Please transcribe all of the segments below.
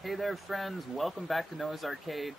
Hey there, friends. Welcome back to Noah's Arcade.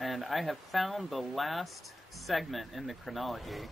And I have found the last segment in the chronology.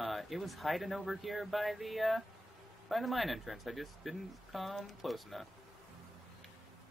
Uh, it was hiding over here by the uh, by the mine entrance. I just didn't come close enough.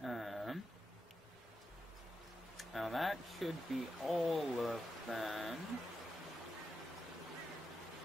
Um, now that should be all of them.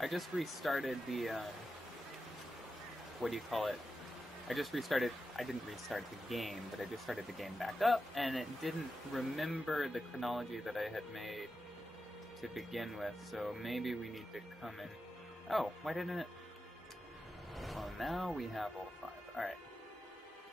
I just restarted the um, what do you call it? I just restarted. I didn't restart the game, but I just started the game back up, and it didn't remember the chronology that I had made to begin with. So maybe we need to come in. Oh, why didn't it? Well, now we have all five. All right.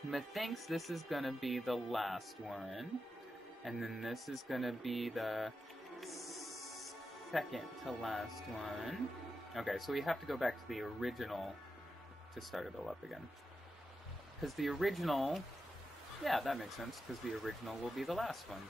Methinks this is gonna be the last one, and then this is gonna be the second to last one. Okay, so we have to go back to the original to start it all up again. Because the original, yeah, that makes sense, because the original will be the last one.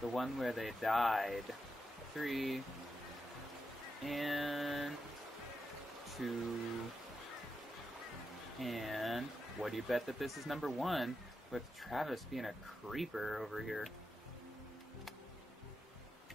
The one where they died. Three, and two, and what do you bet that this is number one, with Travis being a creeper over here.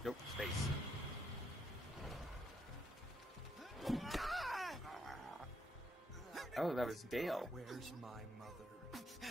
Nope, space. Oh, that was Dale. Where's my?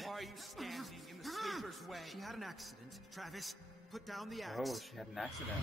Why are you standing in the sleeper's way? She had an accident. Travis, put down the axe. Oh, she had an accident.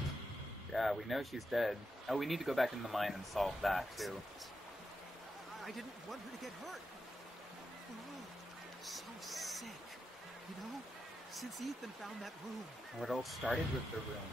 Yeah, we know she's dead. Oh, we need to go back in the mine and solve that, too. I didn't want her to get hurt. We're all so sick, you know? Since Ethan found that room. Oh, it all started with the room.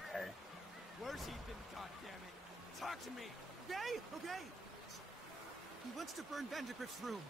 Okay. Where's Ethan, goddammit? Talk to me! Okay, okay. He wants to burn Vandergriff's room.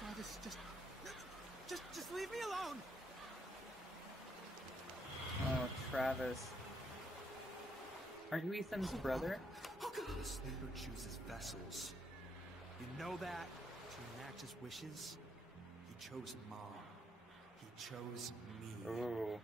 Look, Travis, just, just, just leave me alone. Oh, Travis. Aren't you Ethan's brother? Oh, the sleeper chooses vessels. You know that? To enact his wishes? He chose Mom. He chose me. Ooh,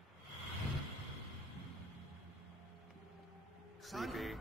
Son, creepy.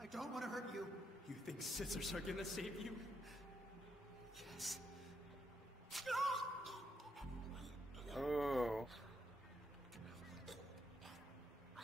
I don't want to hurt you. You think scissors are gonna save you?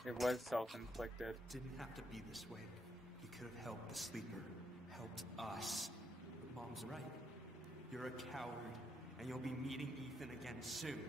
It was self-inflicted. Didn't have to be this way. You could have helped the sleeper, helped us. But Mom's right. You're a coward, and you'll be meeting Ethan again soon.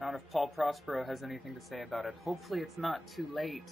I don't know if Paul Prospero has anything to say about it. Hopefully it's not too late.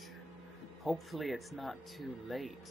Hopefully it's not too late.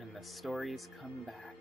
And the stories come back.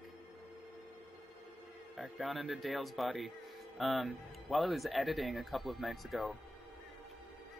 Back down into Dale's body. Um, while I was editing a couple of nights ago.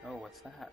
Oh, what's that?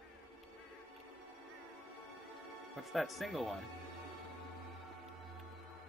What's that single one?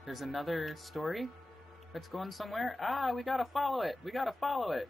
There's another story that's going somewhere? Ah, we gotta follow it! We gotta follow it!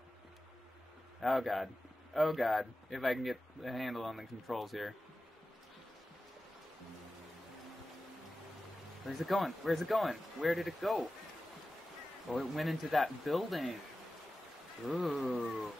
Oh god. Oh god. If I can get a handle on the controls here. Where's it going? Where's it going? Where did it go? Oh, it went into that building. Ooh.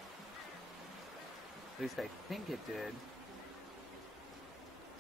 At least I think it did.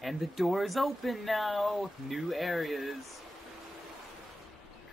And the door is open now! New areas.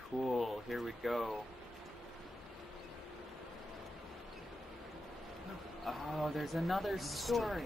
Cool, here we go. Oh, there's another story.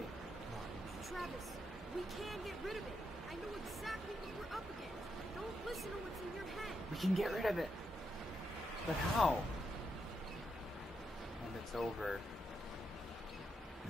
Travis, we can get rid of it. I know exactly what we're up against. Don't listen to what's in your head. We can get rid of it. But how? It's over.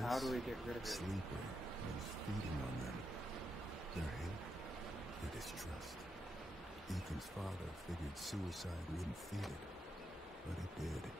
How do we get rid of it? Sleeper was feeding on them. Their hate, their distrust. Ethan's father figured suicide wouldn't feed it, but it did.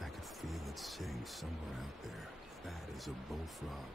I could feel it sitting somewhere out there, fat as a bullfrog,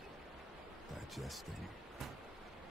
digesting.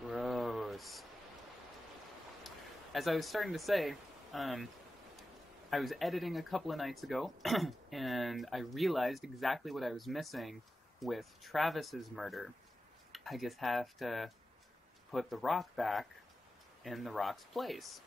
Gross. As I was starting to say, um, I was editing a couple of nights ago, and I realized exactly what I was missing with Travis's murder. I just have to put the rock back in the rock's place,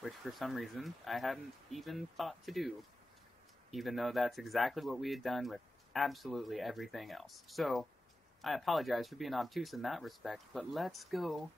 which for some reason I hadn't even thought to do, even though that's exactly what we had done with absolutely everything else. So, I apologize for being obtuse in that respect, but let's go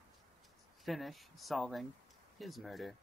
finish solving his murder.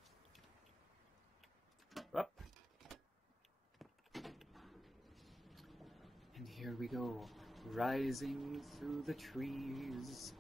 Up. And here we go, rising through the trees.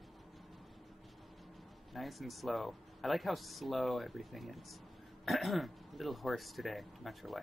Nice and slow. I like how slow everything is. Little horse today, I'm not sure why.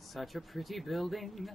Such a pretty building.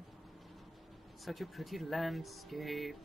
Such a pretty landscape.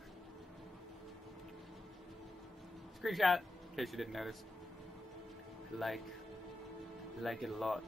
Screenshot, in case you didn't notice. Like, like it a lot.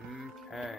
Okay.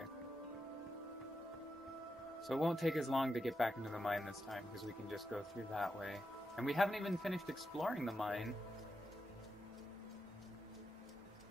So it won't take as long to get back into the mine this time, because we can just go through that way. And we haven't even finished exploring the mine.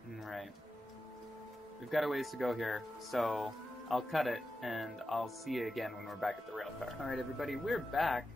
Mm, right. We've got a ways to go here, so I'll cut it, and I'll see you again when we're back at the rail car. Alright everybody, we're back,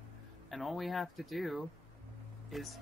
and all we have to do is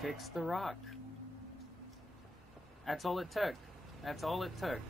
fix the rock. That's all it took. That's all it took.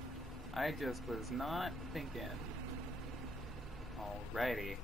I just was not thinking. Alrighty.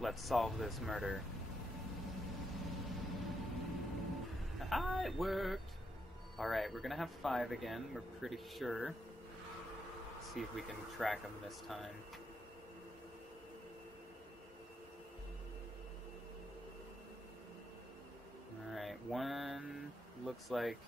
Let's solve this murder. Ah, it worked! Alright, we're gonna have five again, we're pretty sure. Let's see if we can track them this time. Alright, one looks like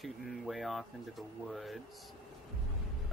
shooting way off into the woods.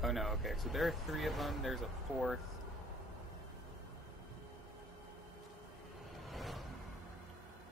Oh no, okay, so there are three of them, there's a fourth.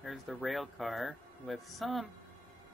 There's the rail car with some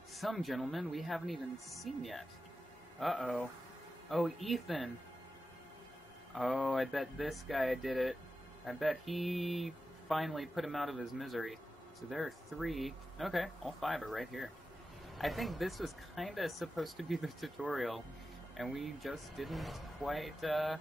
some gentlemen we haven't even seen yet. Uh-oh. Oh, Ethan. Oh, I bet this guy did it. I bet he finally put him out of his misery. So there are three. Okay, all five are right here. I think this was kind of supposed to be the tutorial, and we just didn't quite, uh,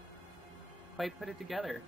quite put it together.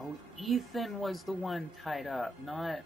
Oh, Ethan was the one tied up, not,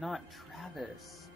not Travis.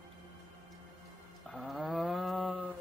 Oh.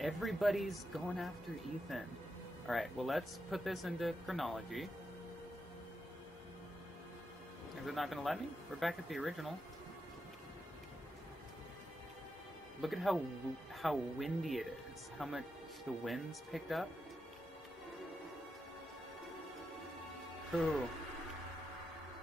Everybody's going after Ethan. Alright, well, let's put this into chronology. Is it not going to let me? We're back at the original. Look at how how windy it is. How much the wind's picked up. Ooh.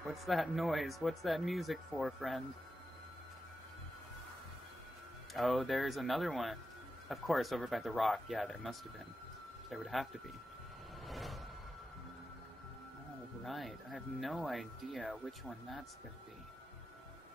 What's that noise? What's that music for, friend? Oh, there's another one. Of course, over by the rock. Yeah, there must have been. There would have to be. Alright, I have no idea which one that's gonna be.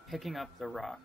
Picking up the rock.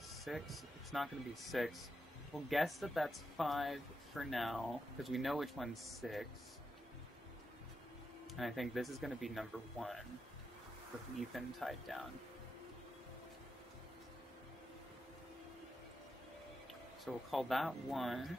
Six? It's not gonna be six. We'll guess that that's five for now, because we know which one's six. And I think this is gonna be number one, with Ethan tied down. So we'll call that one.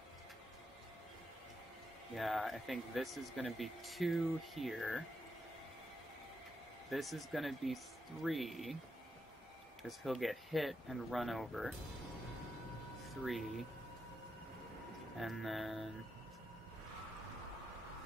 Yeah, I think this is going to be two here. This is going to be three. Because he'll get hit and run over. Three. And then...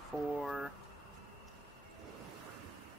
Four.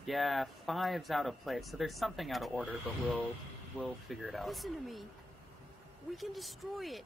Yeah, five's out of place. So there's something out of order, but we'll we'll figure it out. Listen to me. We can destroy it.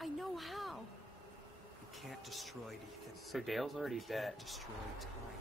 I know how. You can't destroy it, Ethan. So Dale's already You dead. can't destroy time.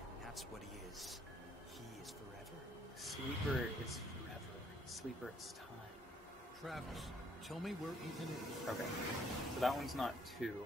And that's what he is. He is forever. Sleeper is forever. Sleeper is time. Travis, tell me where Ethan is. Okay. So that one's not two.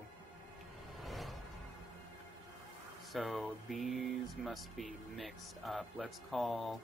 So these must be mixed up. Let's call.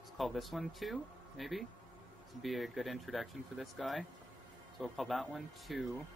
Let's call this one two, maybe. This would be a good introduction for this guy. So we'll call that one two.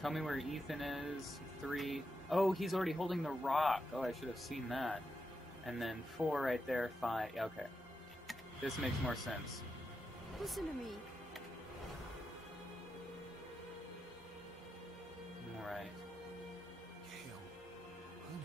Tell me where Ethan is. Three. Oh, he's already holding the rock. Oh, I should have seen that. And then four right there. Five. Okay. This makes more sense. Listen to me. Alright. Gail, honey,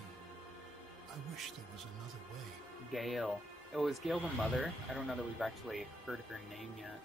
I wish there was another way. Gail. Oh, is Gail the mother? I don't know that we've actually heard of her name yet.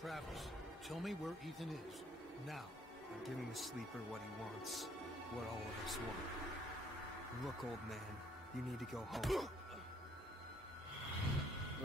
Travis, tell me where Ethan is. Now. I'm giving the sleeper what he wants. What all of us want. Look, old man, you need to go home.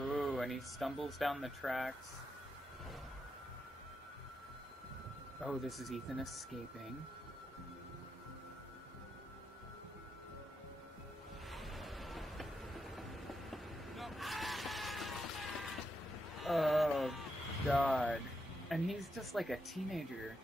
Ooh, and he stumbles down the tracks. Oh, this is Ethan escaping. Oh, God. And he's just like a teenager.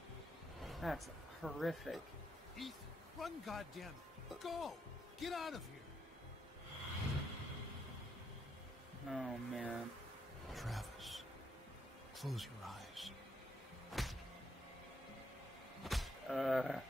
That's horrific. Ethan, run, goddamn it! Go! Get out of here! Oh, man. Travis, close your eyes. Uh.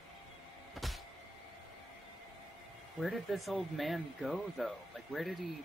Where did this old man go, though? Like, where did he.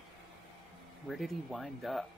Where did he wind up?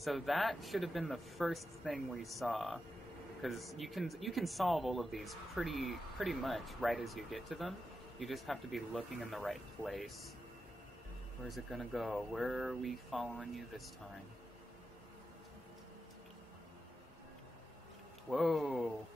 So that should have been the first thing we saw, because you can you can solve all of these pretty pretty much right as you get to them. You just have to be looking in the right place. Where's it gonna go? Where are we following you this time? Whoa!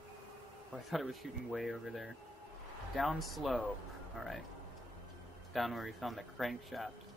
Oh, I thought it was shooting way over there. Down slope. Alright. Down where we found the crankshaft.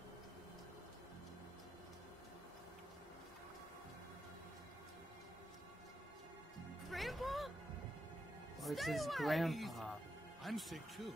Oh, it's his away! grandpa. I'm sick too.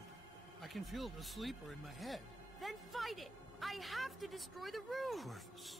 I can feel the sleeper in my head. Then fight it! I have to destroy the room! Corvus,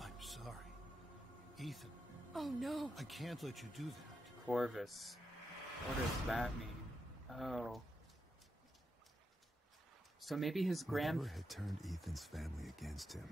I'm sorry. Ethan, Oh no! I can't let you do that. Corvus. What does that mean? Oh. So maybe his grand. Whatever had turned Ethan's family against him,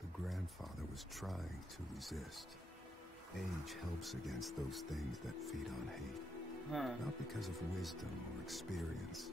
the grandfather was trying to resist. Age helps against those things that feed on hate. Huh. Not because of wisdom or experience,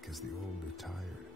because the old are tired.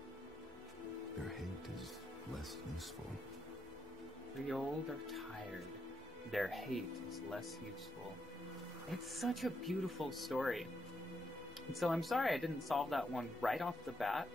Their hate is less useful. The old are tired. Their hate is less useful. It's such a beautiful story. And so I'm sorry I didn't solve that one right off the bat,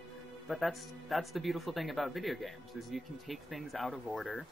but that's that's the beautiful thing about video games is you can take things out of order.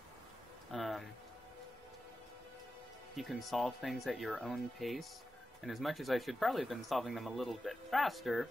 Um, you can solve things at your own pace, and as much as I should probably have been solving them a little bit faster,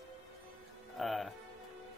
uh,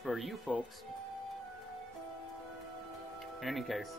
for you folks. In any case,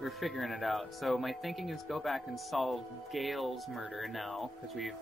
we're figuring it out. So my thinking is go back and solve Gale's murder now because we've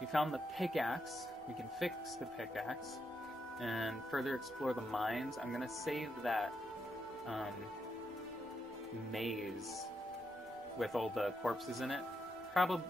we found the pickaxe. We can fix the pickaxe and further explore the mines. I'm gonna save that um, maze with all the corpses in it. Probably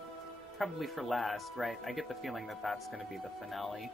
probably for last, right? I get the feeling that that's gonna be the finale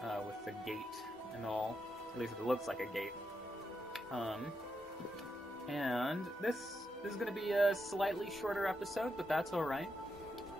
uh, with the gate and all. At least it looks like a gate. Um, and this, is going to be a slightly shorter episode, but that's alright.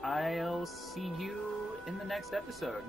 I'll see you in the next episode.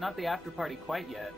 Not the after party quite yet,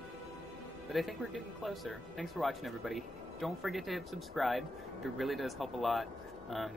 but I think we're getting closer. Thanks for watching, everybody. Don't forget to hit subscribe, it really does help a lot. Um,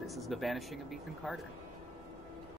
this is The Vanishing of Ethan Carter.